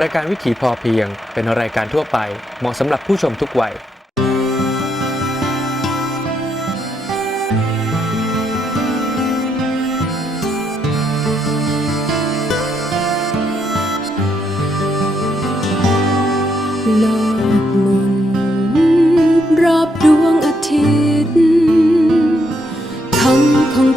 รายการวิถีพอเพียงเป็นรายการทั่วไปเหมาะสำหรับผู้ชมทุกวัย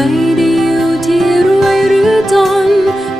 ไม่ได้อยู่ที่รวยหรือจน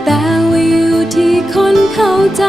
แต่ว่าอยู่ที่คนเข้าใจ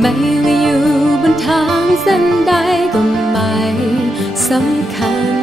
ไม่ว่าอยู่บนทางเส้นใดก็ไม่สำคัญ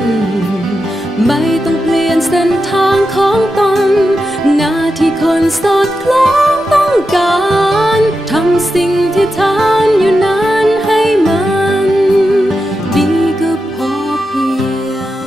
ไม่ต้องเปลี่ยนเส้นทางของตน หน้าที่คนสอดคล้องต้องการทำสิ่งที่ทานอยู่นั้นให้มันดีก็พอเพียง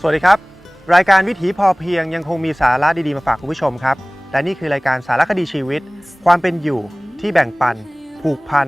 สวัสดีครับ รายการวิถีพอเพียงยังคงมีสาระดีๆมาฝากคุณผู้ชมครับ และนี่คือรายการสารคดีชีวิต ความเป็นอยู่ที่แบ่งปัน ผูกพัน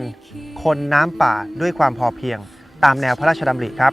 คนน้ำป่าด้วยความพอเพียง ตามแนวพระราชดำริครับ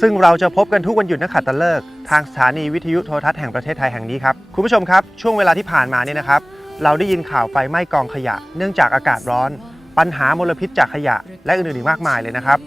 ซึ่งเราจะพบกันทุกวันหยุดนักขัตฤกษ์ทางสถานีวิทยุโทรทัศน์แห่งประเทศไทยแห่งนี้ครับคุณผู้ชมครับ ช่วงเวลาที่ผ่านมาเนี่ยนะครับ เราได้ยินข่าวไฟไหม้กองขยะ เนื่องจากอากาศร้อน ปัญหามลพิษจากขยะ และอื่นๆอีกมากมายเลยนะครับ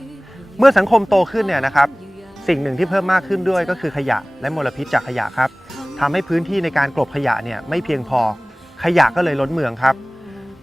เมื่อสังคมโตขึ้นเนี่ยนะครับ สิ่งหนึ่งที่เพิ่มมากขึ้นด้วยก็คือขยะและมลพิษจากขยะครับทำให้พื้นที่ในการกลบขยะเนี่ยไม่เพียงพอขยะก็เลยล้นเมืองครับ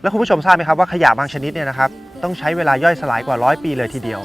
แล้วคุณผู้ชมทราบไหมครับว่าขยะบางชนิดเนี่ยนะครับต้องใช้เวลาย่อยสลายกว่าร้อยปีเลยทีเดียว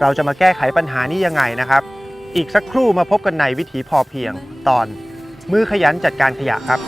เราจะมาแก้ไขปัญหานี้ยังไงนะครับ อีกสักครู่มาพบกันในวิถีพอเพียงตอน มือขยันจัดการขยะครับ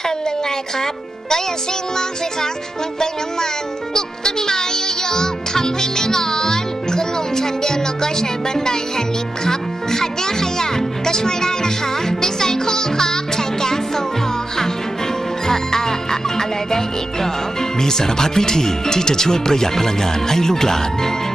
ทำยังไงครับ ก็อย่าซิ่งมากสิคะมันเป็นน้ำมันปลูกต้นไม้เยอะๆทำให้ไม่ร้อน ขึ้นลงชั้นเดียวแล้วก็ใช้บันไดแทนลิฟต์ครับคัดแยกขยะก็ช่วยได้นะคะรีไซเคิลครับ ใช้แก๊สโซฮอล์ค่ะอะอะอะอะไรได้อีกเหรอ มีสารพัดวิธีที่จะช่วยประหยัดพลังงานให้ลูกหลาน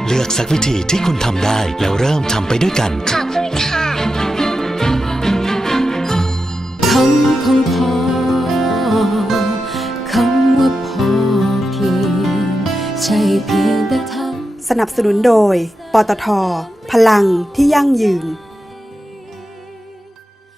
เลือกสักวิธีที่คุณทำได้แล้วเริ่มทำไปด้วยกันขอบคุณค่ะ สนับสนุนโดย ปตท พลังที่ยั่งยืน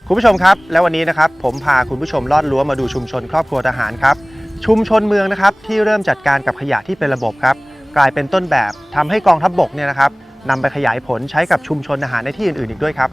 คุณผู้ชมครับ แล้ววันนี้นะครับ ผมพาคุณผู้ชมลอดรั้วมาดูชุมชนครอบครัวทหารครับ ชุมชนเมืองนะครับ ที่เริ่มจัดการกับขยะที่เป็นระบบครับ กลายเป็นต้นแบบทำให้กองทัพบบกเนี่ยนะครับนำไปขยายผลใช้กับชุมชนทหารในที่อื่นๆอีกด้วยครับ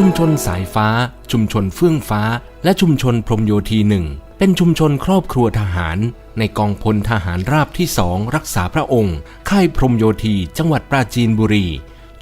ชุมชนสายฟ้า ชุมชนเฟื่องฟ้า และชุมชนพรมโยธีหนึ่งเป็นชุมชนครอบครัวทหาร ในกองพลทหารราบที่สองรักษาพระองค์ ค่ายพรมโยธีจังหวัดปราจีนบุรี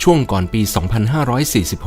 ช่วงก่อนปี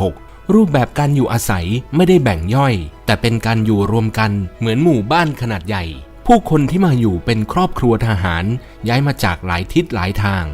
2546 รูปแบบการอยู่อาศัยไม่ได้แบ่งย่อย แต่เป็นการอยู่รวมกันเหมือนหมู่บ้านขนาดใหญ่ ผู้คนที่มาอยู่เป็นครอบครัวทหาร ย้ายมาจากหลายทิศหลายทาง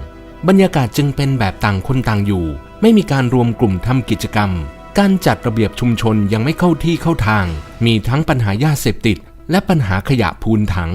บรรยากาศจึงเป็นแบบต่างคนต่างอยู่ ไม่มีการรวมกลุ่มทำกิจกรรม การจัดระเบียบชุมชนยังไม่เข้าที่เข้าทาง มีทั้งปัญหายาเสพติด และปัญหาขยะพูนถัง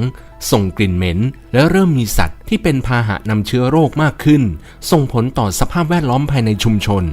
ส่งกลิ่นเหม็น และเริ่มมีสัตว์ที่เป็นพาหะนำเชื้อโรคมากขึ้น ส่งผลต่อสภาพแวดล้อมภายในชุมชน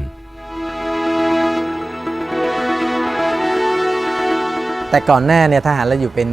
แต่ก่อนหน้าเนี่ยทหารเราอยู่เป็น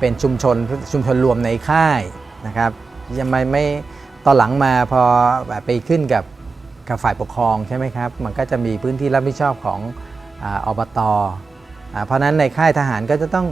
เป็นชุมชนชุมชนรวมในค่ายนะครับยังไม่ไม่ตอนหลังมาพอแบบไปขึ้นกับ กับฝ่ายปกครองใช่ไหมครับ มันก็จะมีพื้นที่รับผิดชอบของอบตอเพราะนั้นในค่ายทหารก็จะต้อง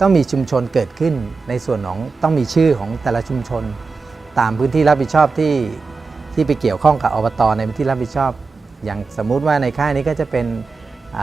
ต้องมีชุมชนเกิดขึ้นในส่วนของต้องมีชื่อของแต่ละชุมชน ตามพื้นที่รับผิดชอบที่ที่ไปเกี่ยวข้องกับอบตในพื้นที่รับผิดชอบ อย่างสมมุติว่าในค่ายนี้ก็จะเป็นอ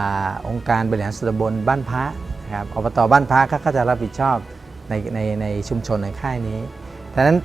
องค์การบริหารส่วนตำบลบ้านพระนะครับอบตบ้านพระก็จะรับผิดชอบในในในชุมชนในค่ายนี้ดังนั้น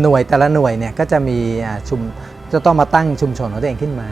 หน่วยแต่ละหน่วยเนี่ยก็จะมีชุม จะต้องมาตั้งชุมชนของตัวเองขึ้นมา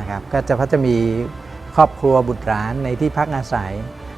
นะครับก็จะเขาจะมีครอบครัวบุตรหลานในที่พักอาศัย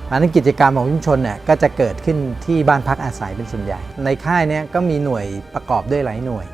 เพราะฉะนั้นกิจกรรมของชุมชนเนี่ยก็จะเกิดขึ้นที่บ้านพักอาศัยเป็นส่วนใหญ่ ในค่ายเนี่ยก็มีหน่วยประกอบด้วยหลายหน่วย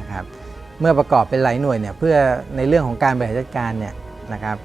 นะครับเมื่อประกอบเป็นหลายหน่วยเนี่ยเพื่อในเรื่องของการบริหารจัดการเนี่ยนะครับ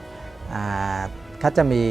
เขาจะมี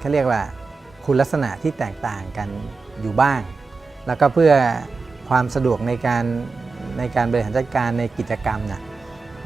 เขาเรียกว่าคุณลักษณะที่แตกต่างกันอยู่บ้าง แล้วก็เพื่อความสะดวกในการในการบริหารจัดการในกิจกรรมนะ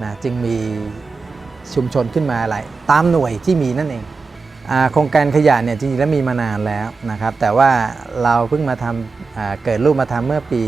นะจึงมีชุมชนขึ้นมาหลายตามหน่วยที่มีนั่นเองโครงการขยะเนี่ยจริงๆแล้วมีมานานแล้วนะครับ แต่ว่าเราเพิ่งมาทำเกิดรูปมาทำเมื่อปี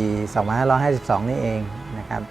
2552 นี่เองนะครับ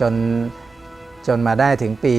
จนจนมาได้ถึงปี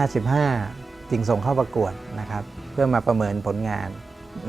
2555 จึงส่งเข้าประกวดนะครับ เพื่อมาประเมินผลงาน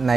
ใน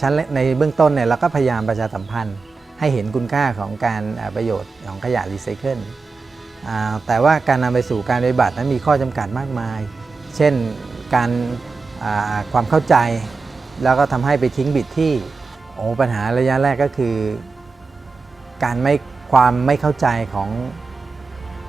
ชั้นในเบื้องต้นเนี่ยเราก็พยายามประชาสัมพันธ์ ให้เห็นคุณค่าของการประโยชน์ของขยะรีไซเคิล แต่ว่าการนำไปสู่การปฏิบัตินั้นมีข้อจำกัดมากมาย เช่นการความเข้าใจ แล้วก็ทำให้ไปทิ้งบิดที่โอ้ปัญหาระยะแรกก็คือ การไม่ความไม่เข้าใจของ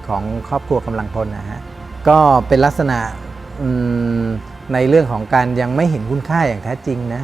ของครอบครัวกำลังพลนะฮะก็เป็นลักษณะในเรื่องของการยังไม่เห็นคุณค่าอย่างแท้จริงนะ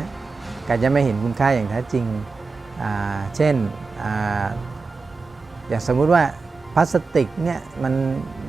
การยังไม่เห็นคุณค่าอย่างแท้จริง เช่นออย่างสมมุติว่า พลาสติกเนี่ยมัน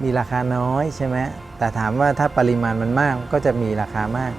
มีราคาน้อยใช่ไหมแต่ถามว่าถ้าปริมาณมันมากก็จะมีราคามาก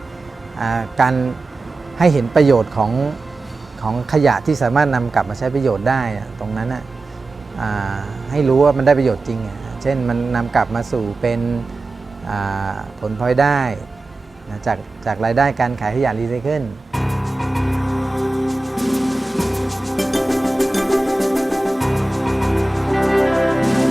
าการให้เห็นประโยชน์ของของขยะที่สามารถนำกลับมาใช้ประโยชน์ได้ตรงนั้นให้รู้ว่ามันได้ประโยชน์จริง เช่นมันนำกลับมาสู่เป็นผลพลอยได้จากจากรายได้การขายขยะรีไซเคิล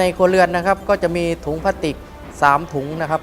ในครัวเรือนนะครับ ก็จะมีถุงพลาสติก 3 ถุงนะครับ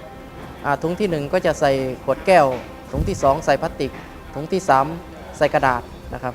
ถุงที่ 1 ก็จะใส่ขวดแก้ว ถุงที่ 2 ใส่พลาสติก ถุงที่ 3 ใส่กระดาษนะครับ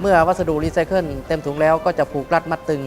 เมื่อวัสดุรีไซเคิลเต็มถุงแล้วก็จะผูกรัดมัดตึง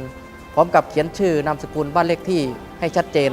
พร้อมกับเขียนชื่อนามสกุลบ้านเลขที่ให้ชัดเจน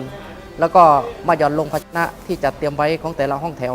แล้วก็มาหย่อนลงภาชนะที่จัดเตรียมไว้ของแต่ละห้องแถว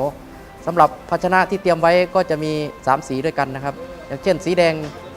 สำหรับภาชนะที่เตรียมไว้ก็จะมี 3 สีด้วยกันนะครับ อย่างเช่น สีแดง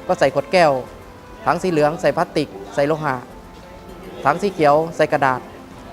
ก็ใส่ขวดแก้ว ถังสีเหลืองใส่พลาสติก ใส่โลหะ ถังสีเขียวใส่กระดาษ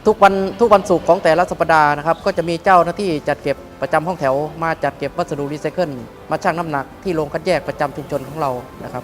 ทุกวันทุกวันศุกร์ของแต่ละสัปดาห์นะครับก็จะมีเจ้าหน้าที่จัดเก็บประจำห้องแถว มาจัดเก็บวัสดุรีไซเคิลมาชั่งน้ำหนักที่โรงคัดแยกประจำชุมชนของเรานะครับ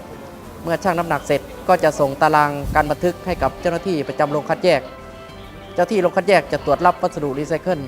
เมื่อชั่งน้ำหนักเสร็จก็จะส่งตารางการบันทึกให้กับเจ้าหน้าที่ประจำโรงคัดแยก เจ้าที่โรงคัดแยกจะตรวจรับวัสดุรีไซเคิล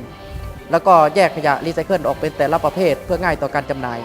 แล้วก็แยกขยะรีไซเคิลออกเป็นแต่ละประเภทเพื่อง่ายต่อการจำหน่าย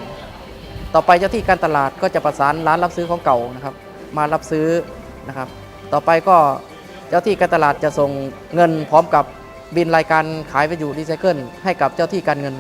ต่อไปเจ้าที่การตลาดก็จะประสานร้านรับซื้อของเก่านะครับ มารับซื้อนะครับ ต่อไปก็ เจ้าที่การตลาดจะส่งเงินพร้อมกับบินรายการขายวัสดุรีไซเคิลให้กับเจ้าที่การเงิน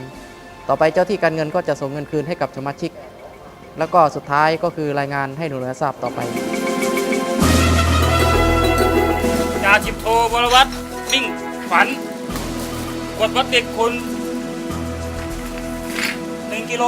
ต่อไปเจ้าที่การเงินก็จะส่งเงินคืนให้กับสมาชิก แล้วก็สุดท้ายก็คือรายงานให้หน่วยงานทราบต่อไปจ่าสิบโทวรวัตรมิ่งฝันกดวัดเด็กคุณหนึ่งกิโล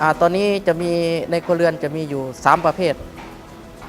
อ่าตอนนี้จะมีในครัวเรือนจะมีอยู่ 3 ประเภท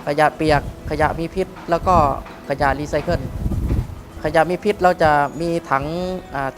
ขยะเปียก ขยะมีพิษ แล้วก็ขยะรีไซเคิลขยะมีพิษเราจะมีถัง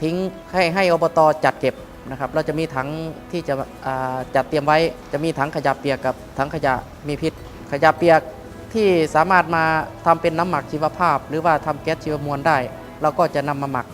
ทิ้งให้ให้อบตจัดเก็บนะครับเราจะมีถังที่จะจัดเตรียมไว้ จะมีถังขยะเปียกกับถังขยะมีพิษ ขยะเปียกที่สามารถมาทำเป็นน้ำหมักชีวภาพ หรือว่าทำแก๊สชีวมวลได้ เราก็จะนำมาหมัก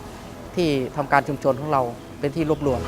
ที่ทำการชุมชนของเราเป็นที่รวบรวม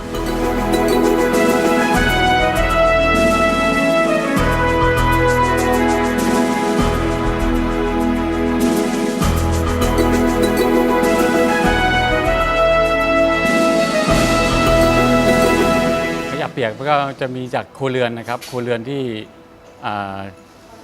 ปียกก็จะมีจากครัวเรือนนะครับครัวเรือนที่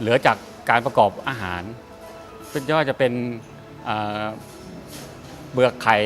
เหลือจากการประกอบอาหารเป็นยอยจะเป็นเบือกไข่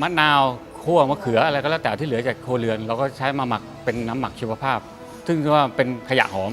มะนาวคั่วมะเขืออะไรก็แล้วแต่ที่เหลือจากครัวเรือน เราก็ใช้มาหมักเป็นน้ำหมักชีวภาพ ซึ่งว่าเป็นขยะหอม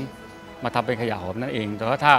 มาทำเป็นขยะหอมนั่นเอง แต่ว่าถ้า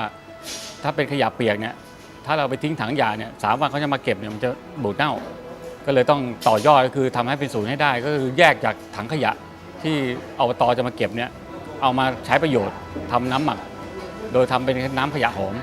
ถ้าเป็นขยะเปียกเนี่ยถ้าเราไปทิ้งถังยะเนี่ยสามวันเขาจะมาเก็บเนี่ยมันจะบูดเน่า ก็เลยต้องต่อยอดก็คือทำให้เป็นศูนย์ให้ได้ ก็คือแยกจากถังขยะที่อบตจะมาเก็บเนี่ยเอามาใช้ประโยชน์ทำน้ำหมัก โดยทำเป็นน้ำขยะหอม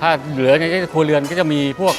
ถ้าเหลือในครัวเรือนก็จะมีพวก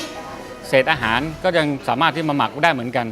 เศษอาหารก็ยังสามารถที่มาหมักได้เหมือนกัน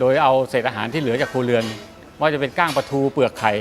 โดยเอาเศษอาหารที่เหลือจากครัวเรือน ว่าจะเป็นก้างปลาทูเปลือกไข่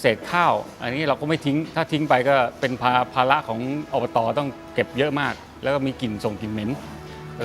เศษข้าว อันนี้เราก็ไม่ทิ้ง ถ้าทิ้งไปก็เป็นภาภาระของอบตต้องเก็บเยอะมาก แล้วก็มีกลิ่นส่งกลิ่นเหม็น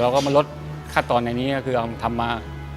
เราก็มาลด ขั้นตอนในนี้ก็คือเอาทำมา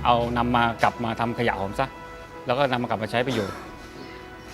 เอานำมากลับมาทำขยะหอมซะแล้วก็นำมากลับมาใช้ประโยชน์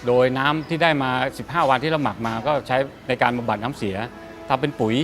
โดยน้ำที่ได้มา 15 วันที่เราหมักมาก็ใช้ในการบำบัดน้ำเสียทำเป็นปุ๋ย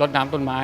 รดน้ำต้นไม้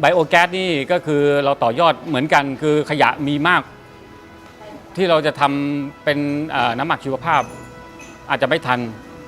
ไบโอแก๊สนี่ก็คือเราต่อยอดเหมือนกันคือขยะมีมาก ที่เราจะทำเป็นเอ่อน้ำหมักชีวภาพอาจจะไม่ทัน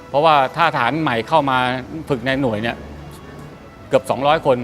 เพราะว่าถ้าฐานใหม่เข้ามาฝึกในหน่วยเนี่ยเกือบ 200 คน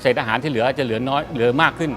เศษอาหารที่เหลือจะเหลือน้อยเหลือมากขึ้น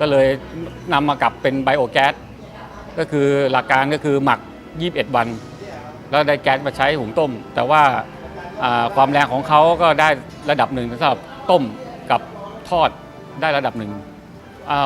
ก็เลยนำมากลับเป็นไบโอแก๊สก็คือหลักการก็คือหมัก 21 วัน แล้วได้แก๊สมาใช้หุงต้ม แต่ว่าความแรงของเขาก็ได้ระดับหนึ่งสำหรับต้มกับทอดได้ระดับหนึ่ง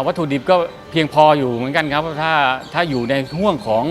วัตถุดิบก็เพียงพออยู่เหมือนกันครับถ้าถ้าอยู่ในห่วงของ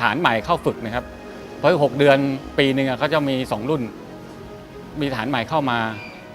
ฐานใหม่เข้าฝึกนะครับ เพราะหกเดือนปีหนึ่งเขาจะมี 2 รุ่น มีฐานใหม่เข้ามา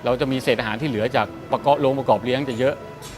เราจะมีเศษอาหารที่เหลือจากประกอบโรงประกอบเลี้ยงจะเยอะ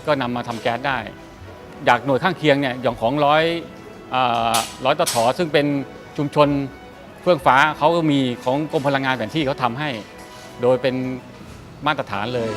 ก็นำมาทำแก๊สได้จากหน่วยข้างเคียงเนี่ยอย่างของร้อยร้อยตะถอซึ่งเป็นชุมชนเฟื่องฟ้าเขาก็มีของกรมพลังงานแผนที่เขาทำให้ โดยเป็นมาตรฐานเลย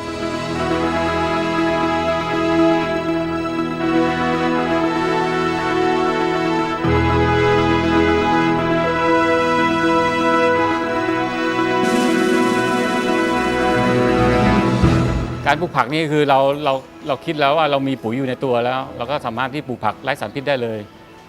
การปลูกผักนี่คือเราเราเราคิดแล้วว่าเรามีปุ๋ยอยู่ในตัวแล้ว เราก็สามารถที่ปลูกผักไร้สารพิษได้เลย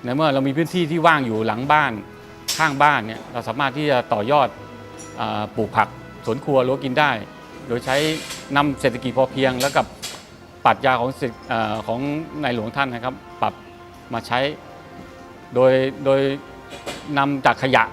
ในเมื่อเรามีพื้นที่ที่ว่างอยู่หลังบ้านข้างบ้านเนี่ยเราสามารถที่จะต่อยอดปลูกผักสวนครัวรั้วกินได้ โดยใช้นำเศรษฐกิจพอเพียง แล้วกับปรัชญาของอของในหลวงท่านนะครับ ปรับมาใช้โดยโดยนำจากขยะ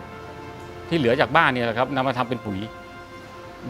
ที่เหลือจากบ้านเนี่ยนะครับนำมาทำเป็นปุ๋ย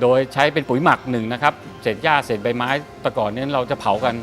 โดยใช้เป็นปุ๋ยหมักหนึ่งนะครับเศษหญ้าเศษใบไม้แต่ก่อนนี้เราจะเผากัน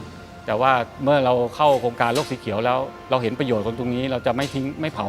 แต่ว่าเมื่อเราเข้าโครงการโลกสีเขียวแล้ว เราเห็นประโยชน์ของตรงนี้เราจะไม่ทิ้งไม่เผา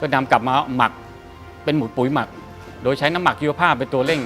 ก็นำกลับมาหมักเป็นหมุดปุ๋ยหมัก โดยใช้น้ำหมักชีวภาพเป็นตัวเร่ง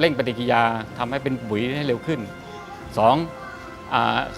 เร่งปฏิกิริยาทำให้เป็นปุ๋ยให้เร็วขึ้นสอง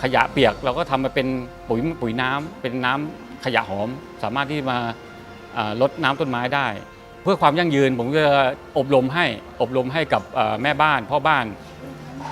ขยะเปียกเราก็ทำมาเป็นปุ๋ยปุ๋ยน้ำเป็นน้ำขยะหอม สามารถที่มาลดน้ำต้นไม้ได้ พื่อความยั่งยืนผมจะอบรมให้อบรมให้กับแม่บ้านพ่อบ้าน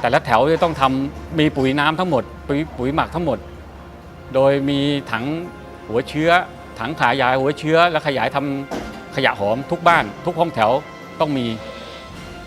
แต่ละแถวจะต้องทำมีปุ๋ยน้ำทั้งหมดปุ๋ยปุ๋ยหมักทั้งหมด โดยมีถังหัวเชื้อ ถังขายายหัวเชื้อ และขยายทำขยะหอมทุกบ้าน ทุกห้องแถวต้องมี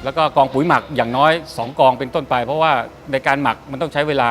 แล้วก็กองปุ๋ยหมักอย่างน้อย 2 กองเป็นต้นไป เพราะว่าในการหมักมันต้องใช้เวลา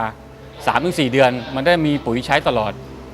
3-4 เดือน มันได้มีปุ๋ยใช้ตลอด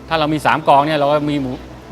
ถ้าเรามี 3 กองเนี่ยเราก็มี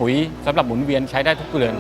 ปุ๋ยสำหรับหมุนเวียนใช้ได้ทุกเดือน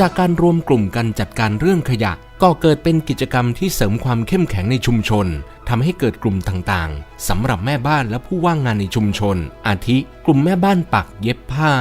จากการรวมกลุ่มกันจัดการเรื่องขยะ ก็เกิดเป็นกิจกรรมที่เสริมความเข้มแข็งในชุมชนทำให้เกิดกลุ่มต่างๆสำหรับแม่บ้านและผู้ว่างงานในชุมชน อาทิ กลุ่มแม่บ้านปักเย็บผ้า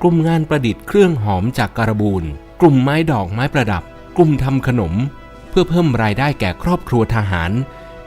กลุ่มงานประดิษฐ์เครื่องหอมจากการบูนกลุ่มไม้ดอกไม้ประดับ กลุ่มทำขนม เพื่อเพิ่มรายได้แก่ครอบครัวทหาร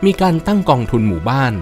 มีการตั้งกองทุนหมู่บ้าน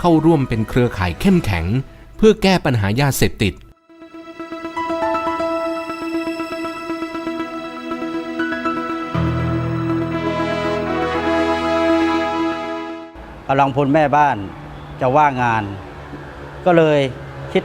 เข้าร่วมเป็นเครือข่ายเข้มแข็ง เพื่อแก้ปัญหายาเสพติด กำลังพลแม่บ้านจะว่างงาน ก็เลยคิด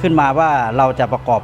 ขึ้นมาว่าเราจะประกอบ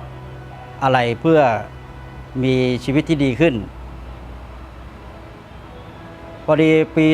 อะไรเพื่อมีชีวิตที่ดีขึ้น พอดีปี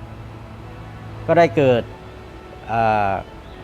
2547 ก็ได้เกิดอ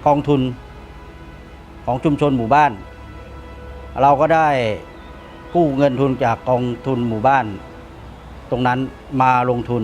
กองทุนของชุมชนหมู่บ้าน เราก็ได้กู้เงินทุนจากกองทุนหมู่บ้าน ตรงนั้นมาลงทุน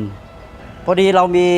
พอดีเรามี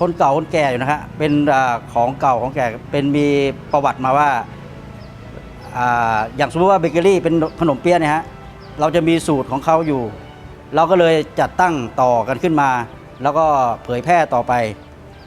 คนเก่าคนแก่อยู่นะฮะเป็นอาของเก่าของแก่เป็นมีประวัติมาว่าอาอย่างสมมติว่าเบเกอรี่เป็นขนมเปี๊ยะเนี่ยฮะเราจะมีสูตรของเขาอยู่ เราก็เลยจัดตั้งต่อกันขึ้นมา แล้วก็เผยแพร่ต่อไป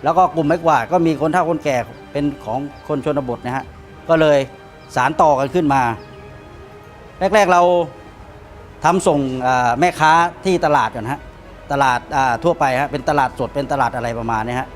แล้วก็กลุ่มไม้กวาดก็มีคนเฒ่าคนแก่เป็นของคนชนบทนะฮะก็เลยสารต่อกันขึ้นมา แรกๆเราทำส่งอ่าแม่ค้าที่ตลาดก่อนฮะ ตลาดทั่วไปฮะเป็นตลาดสดเป็นตลาดอะไรประมาณนี้ฮะ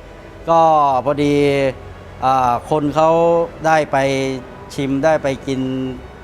ก็พอดีอคนเขาได้ไปชิมได้ไปกิน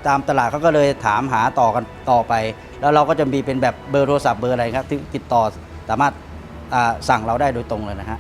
ตามตลาดเขาก็เลยถามหาต่อกันต่อไป แล้วเราก็จะมีเป็นแบบเบอร์โทรศัพท์เบอร์อะไรครับที่ติดต่อสามารถสั่งเราได้โดยตรงเลยนะฮะ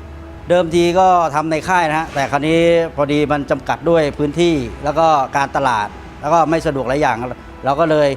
เดิมทีก็ทำในค่ายนะฮะแต่คราวนี้พอดีมันจำกัดด้วยพื้นที่แล้วก็การตลาด แล้วก็ไม่สะดวกหลายอย่าง เราก็เลย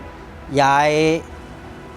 ย้าย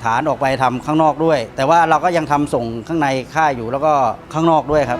ฐานออกไปทำข้างนอกด้วย แต่ว่าเราก็ยังทำส่งข้างในค่ายอยู่แล้วก็ข้างนอกด้วยครับ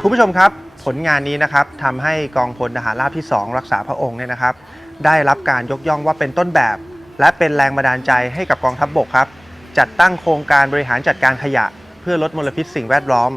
คุณผู้ชมครับผลงานนี้นะครับทำให้กองพลทหารราบที่ 2 รักษาพระองค์เนี่ยนะครับ ได้รับการยกย่องว่าเป็นต้นแบบ และเป็นแรงบันดาลใจให้กับกองทัพบบกครับ จัดตั้งโครงการบริหารจัดการขยะ เพื่อลดมลพิษสิ่งแวดล้อม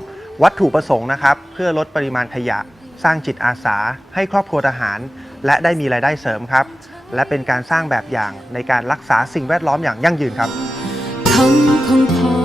วัตถุประสงค์นะครับ เพื่อลดปริมาณขยะ สร้างจิตอาสา ให้ครอบครัวทหาร และได้มีรายได้เสริมครับ และเป็นการสร้างแบบอย่างในการรักษาสิ่งแวดล้อมอย่างยั่งยืนครับคำของพ่อ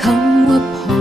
คำว่าพอ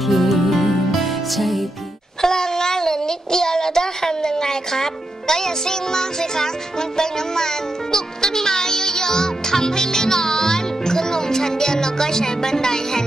เพียงใช่เพียงพลังงานเหลือนิดเดียวเราต้องทำยังไงครับก็อย่าซิ่งมากสิคะมันเป็นน้ำมันปลูกต้นไม้เยอะๆทำให้ไม่ร้อน ขึ้นลงชั้นเดียวเราก็ใช้บันไดแทน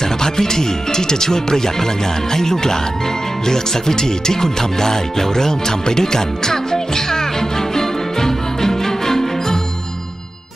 สารพัดวิธีที่จะช่วยประหยัดพลังงานให้ลูกหลาน เลือกสักวิธีที่คุณทำได้แล้วเริ่มทำไปด้วยกัน ขอบคุณค่ะ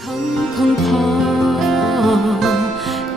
คำของพ่อ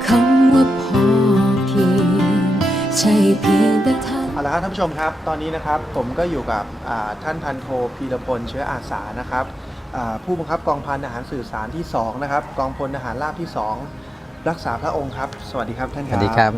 คำว่าพอเพียงใช่เพียงแต่ท่านเอาละครับท่านผู้ชมครับตอนนี้นะครับผมก็อยู่กับอ่าท่านพันโทพีรพลเชื้ออาสานะครับอ่าผู้บังคับกองพันทหารสื่อสารที่ 2 นะครับ กองพลทหารราบที่ 2 รักษาพระองค์ครับ สวัสดีครับท่านสครับ วัสดีครับ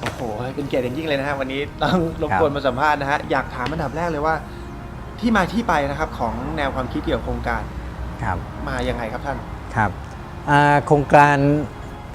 โอ้โห เป็นเกียรติอย่างยิ่งเลยนะฮะวันนี้ต้องรบกวนมาสัมภาษณ์นะฮะ อยากถามอันดับแรกเลยว่า ที่มาที่ไปนะครับของแนวความคิดเกี่ยวกับโครงการครับ มายังไงครับท่าน ครับอ่าโครงการ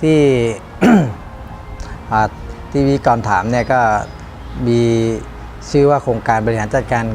ที่ อ่าที่วิกรถามเนี่ยก็มีชื่อว่าโครงการบริหารจัดการ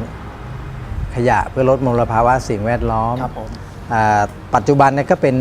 ขยะเพื่อลดมลภาวะสิ่งแวดล้อมครับผม อ่าปัจจุบันเนี่ยก็เป็น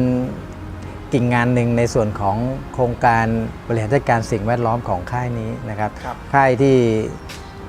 กิ่งงานหนึ่งในส่วนของโครงการบริหารจัดการสิ่งแวดล้อมของค่ายนี้นะครับ ครับ ค่ายที่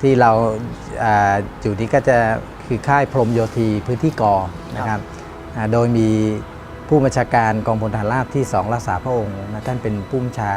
ที่เราอ่าอยู่นี้ก็จะคือค่ายพรหมโยธีพื้นที่กอนะครับอ่าโดยมีผู้บัญชาการกองพลทหารราบที่ 2 รักษาพระองค์นะท่านเป็นผู้บัญชา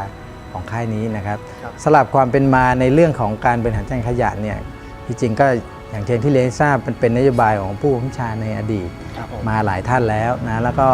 ของค่ายนี้นะครับ ครับ สลับความเป็นมาในเรื่องของการบริหารจัดการขยะเนี่ยที่จริงก็ อย่างเช่นที่เรียนให้ทราบมันเป็นนโยบายของผู้บัญชาในอดีตครับผมมาหลายท่านแล้วนะแล้วก็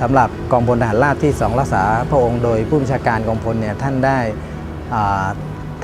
สำหรับกองพลทหารราบที่ 2 รักษาพระองค์โดยผู้บัญชาการกองพลเนี่ยท่านได้อ่า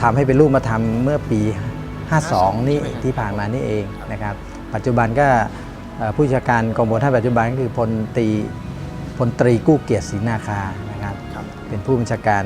ทำให้เป็นรูปมาทำเมื่อปี 52 นี่ที่ผ่านมานี่เองนะครับปัจจุบันก็เอ่อผู้บัญชาการกองพลท่านปัจจุบันก็คือพลตรีพลตรีกู้เกียรติศรีนาคานะครับครับเป็นผู้บัญชาการ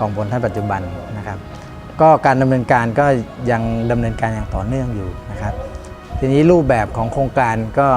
กองพลท่านปัจจุบันนะครับ ก็การดำเนินการก็ยังดำเนินการอย่างต่อเนื่องอยู่นะครับ ทีนี้รูปแบบของโครงการก็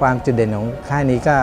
ความจุดเด่นของค่ายนี้ก็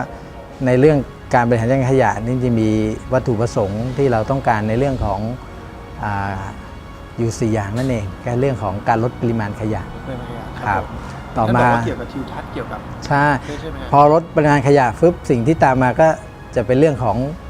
ในเรื่องการบริหารจัดการขยะนี่จะมีวัตถุประสงค์ที่เราต้องการในเรื่องของอาอยู่สี่อย่างนั่นเองก็เรื่องของการลดปริมาณขยะไม่ไม่ครับครับผมต่อท่นบมากว่าเกี่ยวกับทิวทัศน์เกี่ยวกับใช่ใช่ไหมฮะพอลดปริมาณขยะฟึบสิ่งที่ตามมาก็จะเป็นเรื่องของอา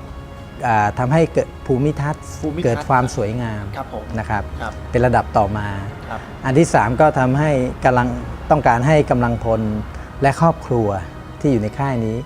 ทำให้เกิดภูมิทัศน์ภูมิทัศน์เกิดความสวยงามครับผมนะครับ ครับเป็นระดับต่อมา ครับ อันที่ 3 ก็ทำให้กำลังต้องการให้กำลังพลและครอบครัวที่อยู่ในค่ายนี้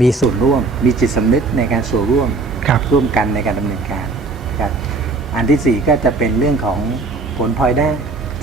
มีส่วนร่วม มีจิตสำนึกในการส่วนร่วมครับ ร่วมกันในการดำเนินการนะครับอันทีสี่ 4 ก็จะเป็นเรื่องของผลพลอยได้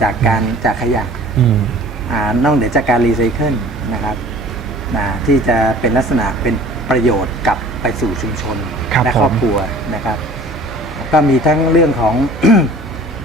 จากการจากขยะ อืม อ่านอกเหนือจากการรีไซเคิลนะครับนะที่จะเป็นลักษณะเป็นประโยชน์กลับ ไปสู่ชุมชนครับและผมครอบครัวนะครับ ก็มีทั้งเรื่องของ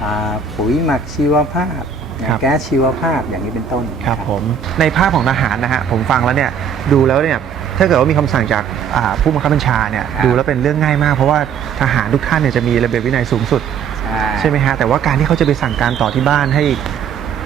อ่าปุ๋ยหมักชีวภาพนะแก๊สชีวภาพอย่างนี้เป็นต้นครับผม ในภาพของทหารนะฮะผมฟังแล้วเนี่ยดูแล้วเนี่ยถ้าเกิดว่ามีคำสั่งจากอ่าผู้บังคับบัญชาเนี่ยดูแล้วเป็นเรื่องง่ายมาก เพราะว่าทหารทุกท่านเนี่ยจะมีระเบียบวินัยสูงสุด ใช่ใช่ไหมฮะแต่ว่าการที่เขาจะไปสั่งการต่อที่บ้านให้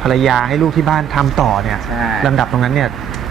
ภรรยาให้ลูกที่บ้านทำต่อเนี่ยใช่ ลำดับตรงนั้นเนี่ย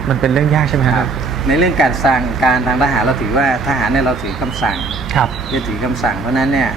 มันเป็นเรื่องยากใช่ไหมคฮะรับ ในเรื่องการสั่งการทางทหารเราถือว่าทหารเนี่ยเราถือคำสั่งครับจะถือคำสั่งเพราะฉะนั้นเนี่ย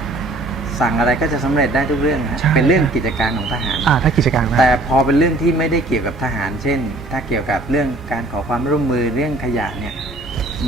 สั่งอะไรก็จะสำเร็จได้ทุกเรื่องนะใช่ เป็นเรื่องกิจการของทหาร อ่าถ้ากิจการนะแต่พอเป็นเรื่องที่ไม่ได้เกี่ยวกับทหาร เช่น ถ้าเกี่ยวกับเรื่องการขอความร่วมมือเรื่องขยะเนี่ย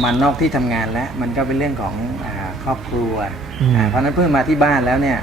มันนอกที่ทำงานแล้วมันก็เป็นเรื่องของอาครอบครัวอืม อ่าเพราะฉะนั้นเพื่อมาที่บ้านแล้วเนี่ย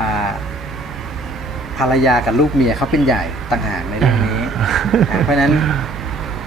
อ่าภรรยากับลูกเมียเขาเป็นใหญ่ต่างหากในเรื่องนี้อ่าเพราะฉะนั้น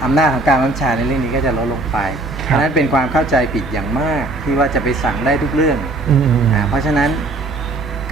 อำนาจของการบัญชาในเรื่องนี้ก็จะลดลงไปเพราะฉะนั้นเป็นความเข้าใจผิดอย่างมากที่ว่าจะไปสั่งได้ทุกเรื่องอืมอืมอ่าเพราะฉะนั้น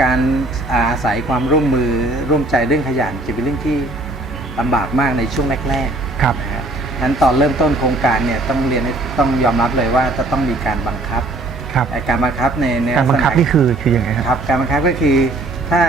การอาศัยความร่วมมือร่วมใจเรื่องขยันจะเป็นเรื่องที่ลำบากมากในช่วงแรกครับๆนะครับนั้นตอนเริ่มต้นโครงการเนี่ยต้องเรียนให้ต้องยอมรับเลยว่าจะต้องมีการบังคับครับไอ้การบังคับในในการบังคับลักษณะนี่คือคือยังไงครับครับ การบังคับก็คือถ้า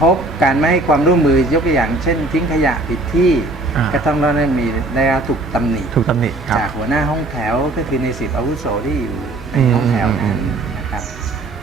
พบการไม่ให้ความร่วมมือยกตัวอย่าง เช่น ทิ้งขยะผิดที่ อ่า ก็ต้องได้มีได้รับถูกตำหนิถูกตำหนิครับ จากหัวหน้าห้องแถวก็คือในสิบอาวุโสที่อยู่ในอืมห้องแถวอืนั้นมนะครับ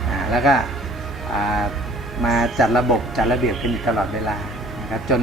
อ่าแล้วก็อ่ามาจัดระบบจัดระเบียบกันอยู่ตลอดเวลานะครับจน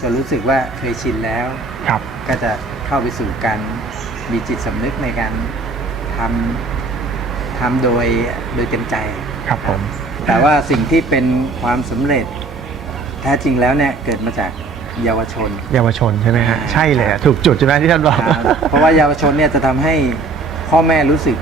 จนรู้สึกว่าเคยชินแล้ว ครับ ก็จะเข้าไปสู่การมีจิตสำนึกในการทำทำโดยโดยเต็มใจ ครับผม แต่ว่าสิ่งที่เป็นความสำเร็จแท้จริงแล้วเนี่ยเกิดมาจาก เยาวชน เยาวชนใช่ไหมฮะ ใช่เลยอะถูกจุดใช่ไหมที่ท่านบอกอ่าเพราะว่าเยาวชนเนี่ยจะทำให้พ่อแม่รู้สึก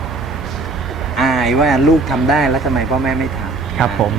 อายว่าลูกทำได้แล้วทำไมพ่อแม่ไม่ทำครับผม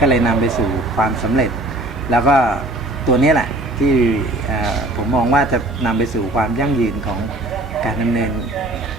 ก็เลยนำไปสู่ความสำเร็จ แล้วก็ตัวเนี้ยแหละ ที่เอ่อผมมองว่าจะนำไปสู่ความยั่งยืนของการดำเนิน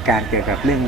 การเกี่ยวกับเรื่อง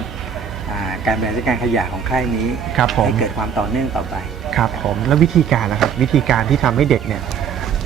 อาการบริหารจัดการขยะของค่ายนี้ครับผม ให้เกิดความต่อเนื่องต่อไป ครับผมแล้ววิธีการนะครับวิธีการที่ทำให้เด็กเนี่ย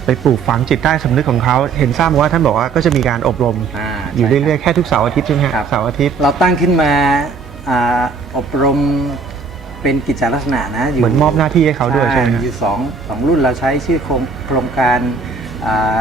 ไปปลูกฝังจิตใต้สำนึกของเขา เห็นทราบมาว่าท่านบอกว่าก็จะมีการอบรมอ่าอยู่ใช่เรื่อยๆแค่ทุกเสาร์อาทิตย์ใช่ไหมฮะครับ เสาร์อาทิตย์ เราตั้งขึ้นมาอาอบรมเป็นกิจลักษณะนะอยู่เหมือนมอบหน้าที่ให้เขาด้วยใช่ไหมฮะอยู่สองสองรุ่นเราใช้ชื่อโครงโครงการอ่า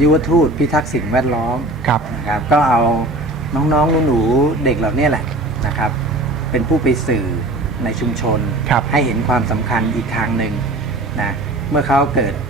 ยุวทูตพิทักษ์สิ่งแวดล้อมครับ นะครับ ก็เอาน้องๆหนูๆเด็กเหล่านี้แหละนะครับ เป็นผู้ไปสื่อในชุมชน ครับ ให้เห็นความสำคัญอีกทางหนึ่งนะเมื่อเขาเกิดอ่า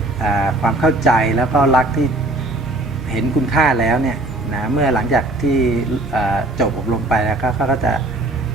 ความเข้าใจแล้วก็รักที่เห็นคุณค่าแล้วเนี่ยนะเมื่อหลังจากที่อ่าจบอบรมไปแล้วก็เขาก็จะ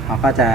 เขาก็จะ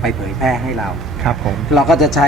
ไปเผยแพร่ให้เราครับผมเราก็จะใช้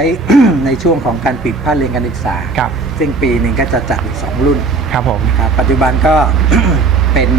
ในช่วงของการปิดภาคเรียนการศึกษาครับซึ่งปีหนึ่งก็จะจัดอีก2รุ่นครับผมครับปัจจุบันก็เป็น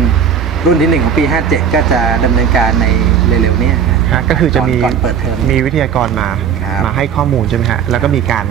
รุ่นที่1ของปี 57 ก็จะดำเนินการในเร็วๆเนี้ฮะก็คือจะมีก่อนเปิดเทอมมีวิทยากรมาครับมาให้ข้อมูลใช่ไหมฮะแล้วก็มีการ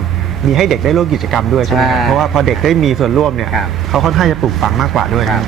มีให้เด็กได้ร่วมกิจกรรมด้วยใช่ไหมฮะใช่เพราะว่าพอเด็กได้มีส่วนร่วมเนี่ยครับ เขาค่อนข้างจะปลูกฝังมากกว่าด้วย ครับ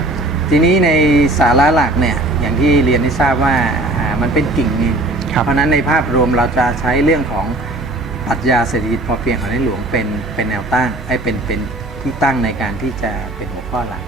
ทีนี้ในสาระหลักเนี่ยอย่างที่เรียนให้ทราบว่าอ่ามันเป็นกิ่งหนึ่งครับเพราะฉะนั้นในภาพรวมเราจะใช้เรื่องของปรัชญาเศรษฐกิจพอเพียงของในหลวงเป็นเป็นแนวตั้งให้เป็นเป็นที่ตั้งในการที่จะเป็นหัวข้อหลัก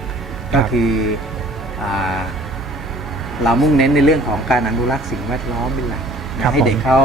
ก็คืออาเรามุ่งเน้นในเรื่องของการอนุรักษ์สิ่งแวดล้อมเป็นหลักครับให้เด็กผมเขา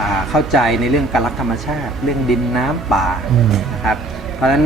อ่าเข้าใจในเรื่องการรักธรรมชาติ เรื่องดินน้ำป่าอืม นะครับเพราะฉะนั้น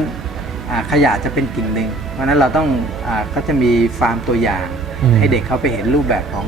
อ่าขยะจะเป็นกิ่งหนึ่งเพราะฉะนั้นเราต้องอาก็จะมีฟาร์มตัวอย่าง อืมให้เด็กเขาไปเห็นรูปแบบของ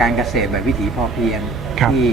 การเกษตรแบบวิถีพอเพียงครับที่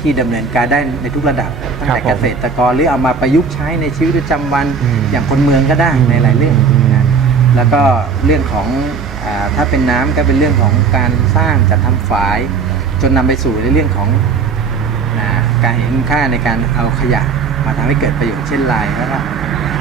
ที่ดำเนินการได้ในทุกระดับตั้งครับแต่ผมเกษตรกรหรือเอามาประยุกต์ใช้ในชีวิตประจำวันอืมอย่างคนเมืองก็ได้อืมในหลายเรื่องอืม นะ แล้วก็เรื่องของอาถ้าเป็นน้ำก็เป็นเรื่องของการสร้างจัดทำฝาย จนนำไปสู่ในเรื่องของ อาการเห็นคุณค่าในการเอาขยะมาทำให้เกิดประโยชน์เช่นไรแล้วก็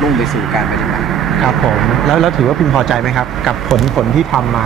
มุ่งไปสู่การปฏิบัติครับผมแล้วแล้วถือว่าพึงพอใจไหมครับ กับผลผลที่ทำมา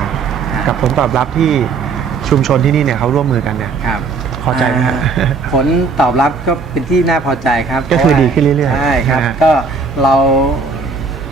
ครับกับผลตอบรับที่ชุมชนที่นี่เนี่ยเขาร่วมมือกันเนี่ยครับพอใจไหมครับอ่าผลตอบรับก็เป็นที่น่าพอใจครับ ก็คือพาะว่าดีขึ้นเรื่อยๆใช่ครับนะฮะก็เรา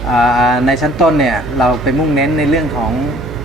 อ่าในชั้นต้นเนี่ยเราไปมุ่งเน้นในเรื่องของ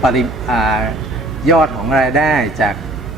ปริอายอดของรายได้จาก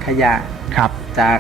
ขยะครับจาก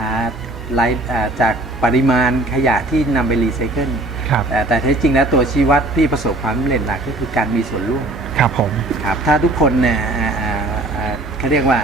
อ่าอ่ารายอ่าจากปริมาณขยะที่นำไปรีไซเคิลครับแต่แต่แท้จริงแล้วตัวชี้วัดที่ประสบความสำเร็จหลักก็คือการมีส่วนร่วมครับผมครับถ้าทุกคนเนี่ยอ่าอ่าอ่าเขาเรียกว่า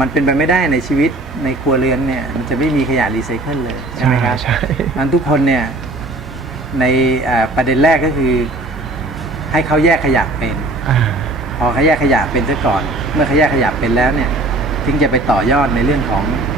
มันเป็นไปไม่ได้ในชีวิตในครัวเรือนเนี่ยมันจะไม่มีขยะรีไซเคิลเลยใช่ไหมครับใช่นั้นทุกคนเนี่ยในอ่าประเด็นแรกก็คือ ให้เขาแยกขยะเป็นอ่าพอเขาแยกขยะเป็นซะก่อน เมื่อเขาแยกขยะเป็นแล้วเนี่ยถึงจะไปต่อยอดในเรื่องของอา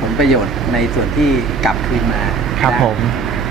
ผลประโยชน์ในส่วนที่กลับคืนมาครับได้ ผม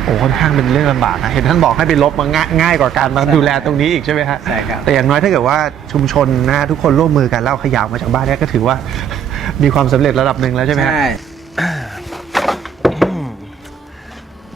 โอ้ค่อนข้างเป็นเรื่องลำบากนะเห็นท่านบอกให้ไปลบมาง่ายง่ายกว่าการมาดูแลตรงนี้อีกใช่ไหมฮะใช่ครับ แต่อย่างน้อยถ้าเกิดว่าชุมชนนะฮะทุกคนร่วมมือกันแล้วเอาขยะออกมาจากบ้านเนี่ยก็ถือว่า มีความสำเร็จระดับหนึ่งแล้วใช่ไหมฮะ ใช่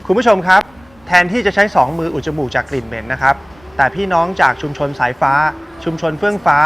คุณผู้ชมครับ แทนที่จะใช้ 2 มืออุดจมูกจากกลิ่นเหม็นนะครับ แต่พี่น้องจากชุมชนสายฟ้า ชุมชนเฟื่องฟ้า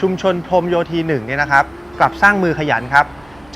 ชุมชนพรหมโยธีหนึ่งเนี่ยนะครับ กลับสร้างมือขยันครับ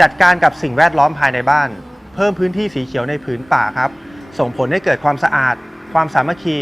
จัดการกับสิ่งแวดล้อมภายในบ้าน เพิ่มพื้นที่สีเขียวในผืนป่าครับ ส่งผลให้เกิดความสะอาด ความสามัคคี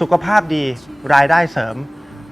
สุขภาพดี รายได้เสริม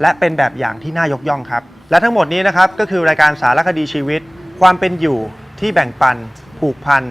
และเป็นแบบอย่างที่น่ายกย่องครับ และทั้งหมดนี้นะครับก็คือรายการสารคดีชีวิต ความเป็นอยู่ที่แบ่งปัน ผูกพัน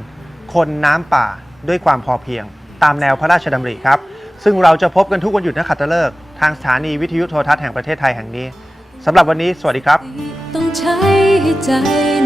คนน้ำป่าด้วยความพอเพียง ตามแนวพระราชดำริครับ ซึ่งเราจะพบกันทุกวันหยุดนักขัตฤกษ์ทางสถานีวิทยุโทรทัศน์แห่งประเทศไทยแห่งนี้สำหรับวันนี้ สวัสดีครับต้อง ใจ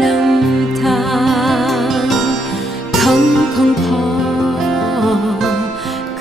นำทางคำของพ่อ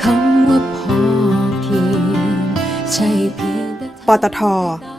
คำว่าพอเพียงใช่เพียงปตท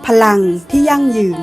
พลังที่ยั่งยืน